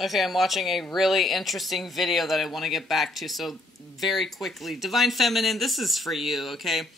Okay, I'm watching a really interesting video that I want to get back to, so very quickly. Divine Feminine, this is for you, okay?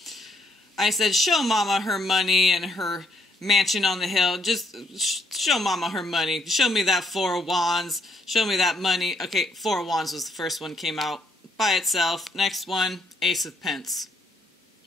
I said, show Mama her money and her mansion on the hill. Just show Mama her money. Show me that Four of Wands. Show me that money. Okay, Four of Wands was the first one came out by itself. Next one, Ace of Pence.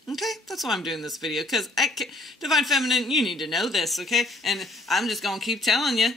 Okay, that's why I'm doing this video, because I Divine Feminine, you need to know this, okay? And I'm just going to keep telling you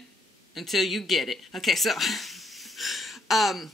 until you get it. Okay, so um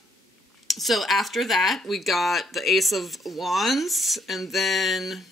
so after that, we got the Ace of Wands and then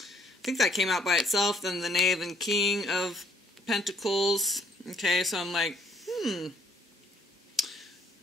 I think that came out by itself, then the Knave and King of Pentacles. Okay, so I'm like, hmm.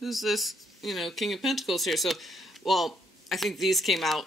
Who's this, you know, King of Pentacles here? So, well, I think these came out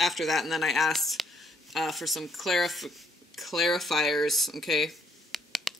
after that, and then I asked uh, for some clarif clarifiers, okay,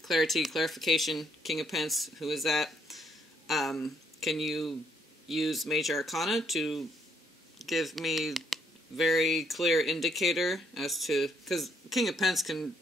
clarity, clarification, King of Pence, who is that? Um, can you use Major Arcana to give me very clear indicator as to because King of Pence can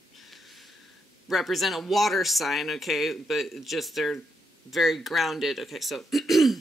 represent a water sign, okay, but just they're very grounded. Okay, so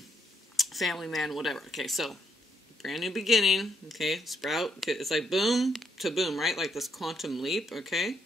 family man, whatever. Okay, so brand new beginning. Okay, sprout. It's like boom to boom, right? Like this quantum leap. Okay,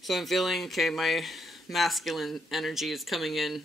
so I'm feeling, okay, my masculine energy is coming in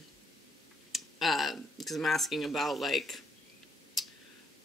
because uh, I'm asking about like,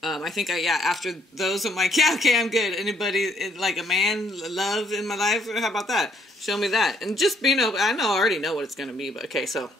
um, I think I, yeah, after those, I'm like, yeah, okay, I'm good. Anybody, like a man, love in my life? How about that? Show me that. And just, you know, I know, I already know what it's going to be, but okay, so.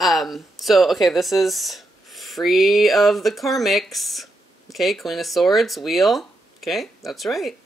Um, so, okay, this is free of the karmics. Okay, Queen of Swords, wheel. Okay, that's right.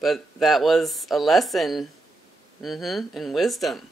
But that was a lesson mm-hmm, in wisdom.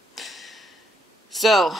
So,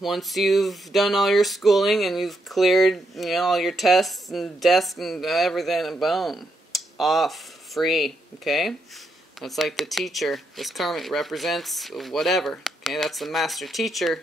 once you've done all your schooling and you've cleared, you know, all your tests and desk and everything, boom, off, free, okay? That's like the teacher. This karmic represents whatever, okay? That's the master teacher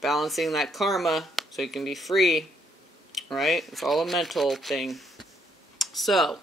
balancing that karma so you can be free, right? It's all a mental thing. So,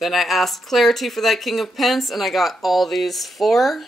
then I asked clarity for that King of Pence, and I got all these four.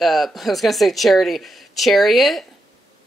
Uh, I was going to say charity. Chariot,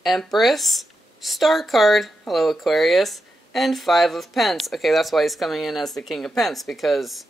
Empress, Star card, hello Aquarius, and Five of Pence. Okay, that's why he's coming in as the King of Pence, because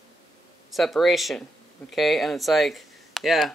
separation. Okay, and it's like, yeah,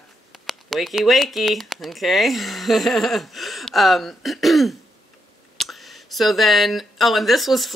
wakey wakey, okay? um, so then, oh, and this was...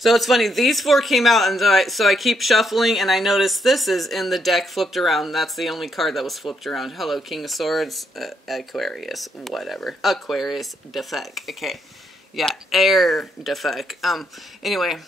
So it's funny, these four came out, and so I, so I keep shuffling, and I notice this is in the deck flipped around. That's the only card that was flipped around. Hello, King of Swords, uh, Aquarius, whatever. Aquarius, defect. Okay. Yeah, air defect. Um, anyway,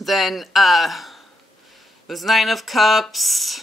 then, uh, it was Nine of Cups.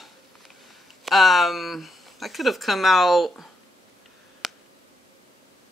Um, I could have come out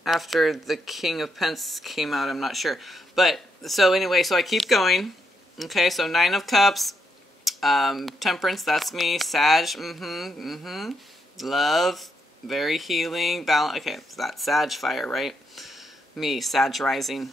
after the King of Pence came out, I'm not sure. But, so anyway, so I keep going. Okay, so Nine of Cups, um, Temperance, that's me. Sag, mm-hmm, mm-hmm. Love, very healing, balance. Okay, it's that Sag fire, right? Me, Sag rising.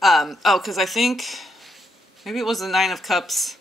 Um, oh, because I think maybe it was the Nine of Cups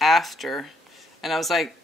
after. And I was like,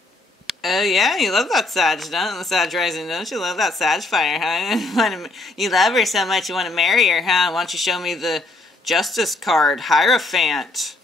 Oh yeah, you love that Sag, don't you? Sag rising, don't you? Love that Sag fire, huh? you love her so much you want to marry her, huh? Why don't you show me the Justice card, Hierophant?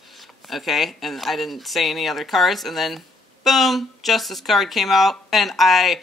Okay, and I didn't say any other cards, and then boom, Justice card came out, and I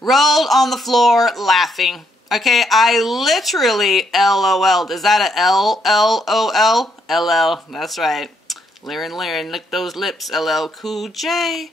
rolled on the floor laughing. Okay, I literally LOL'd. Is that a L L O L? L L, that's right. Lyran Lyran, lick those lips, LL Cool J.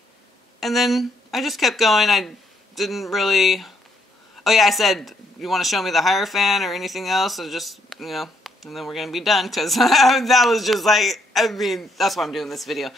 And then I just kept going. I didn't really... Oh yeah, I said, you want to show me the Hierophant or anything else? So just, you know, and then we're to be done. Because that was just like, I mean, that's why I'm doing this video.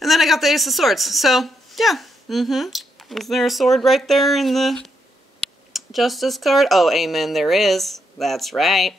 And then I got the Ace of Swords. So, yeah. Mm-hmm. Is there a sword right there in the Justice card? Oh, amen, there is. That's right.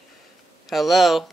Hello.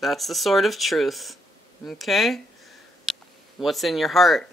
That's the Sword of Truth. Okay? What's in your heart?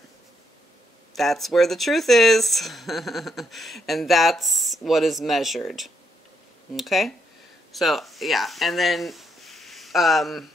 That's where the truth is. and that's what is measured. Okay? So, yeah. And then um,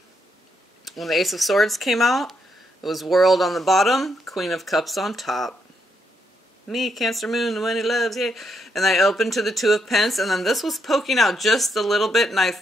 when the Ace of Swords came out, it was World on the bottom, Queen of Cups on top. Me, Cancer Moon, the one he loves, yay. And I opened to the Two of Pence, and then this was poking out just a little bit, and I,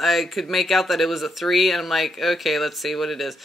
I could make out that it was a three, and I'm like, okay, let's see what it is.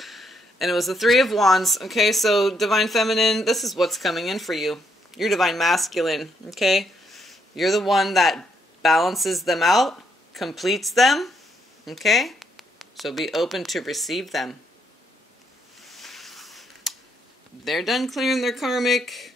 And it was the Three of Wands, okay? So, Divine Feminine, this is what's coming in for you. You're Divine Masculine, okay? You're the one that balances them out, completes them, okay? So be open to receive them. They're done clearing their karmic.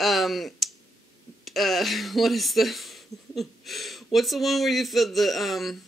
Um, uh, what is the, what's the one where you feel the, um,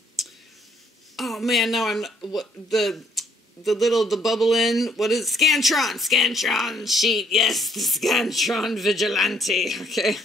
oh man, now I'm, what, the, the little, the bubble in, what is? Scantron, Scantron sheet, yes, the Scantron Vigilante, okay.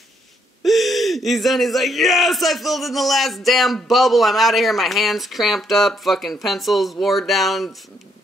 He's done. He's like, yes, I filled in the last damn bubble. I'm out of here. My hands cramped up. Fucking pencils wore down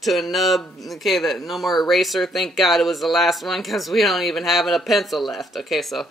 to a nub. Okay, that no more eraser. Thank God it was the last one because we don't even have a pencil left. Okay, so,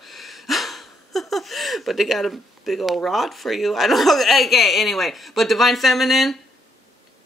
but they got a big old rod for you. I don't know. Okay, anyway, but divine feminine.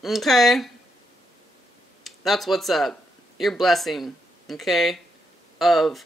Okay, that's what's up. Your blessing. Okay, of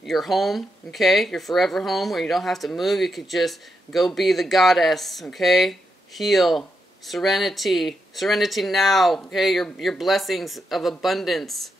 your home, okay? Your forever home where you don't have to move. You could just go be the goddess, okay? Heal, serenity, serenity now, okay? Your your blessings of abundance.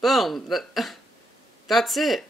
Boom. That's it.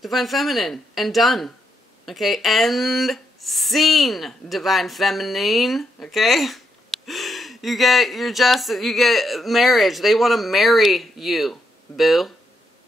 Divine feminine and done. Okay? And seen divine feminine, okay? You get you're just you get marriage. They want to marry you, boo.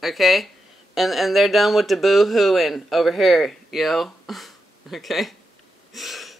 Okay? And and they're done with the boo-hooing over here, yo. okay?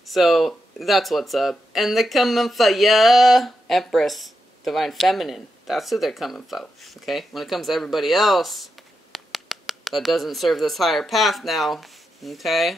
So that's what's up. And they're coming for ya. Empress. Divine Feminine. That's who they're coming for. Okay? When it comes to everybody else that doesn't serve this higher path now. Okay?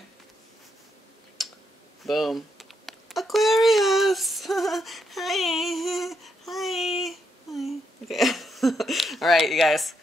Boom. Aquarius. hi. Hi. Hi. Okay. All right, you guys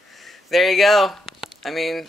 there you go. I mean,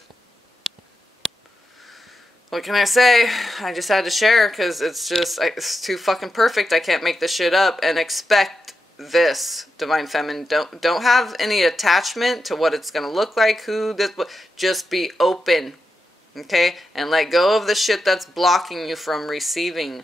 what can I say? I just had to share because it's just it's too fucking perfect. I can't make this shit up and expect this divine feminine. Don't don't have any attachment to what it's gonna look like. Who this? Just be open, okay, and let go of the shit that's blocking you from receiving.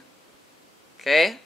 Okay,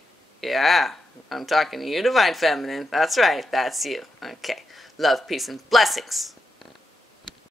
yeah, I'm talking to you, divine feminine. That's right. That's you. Okay, love, peace, and blessings.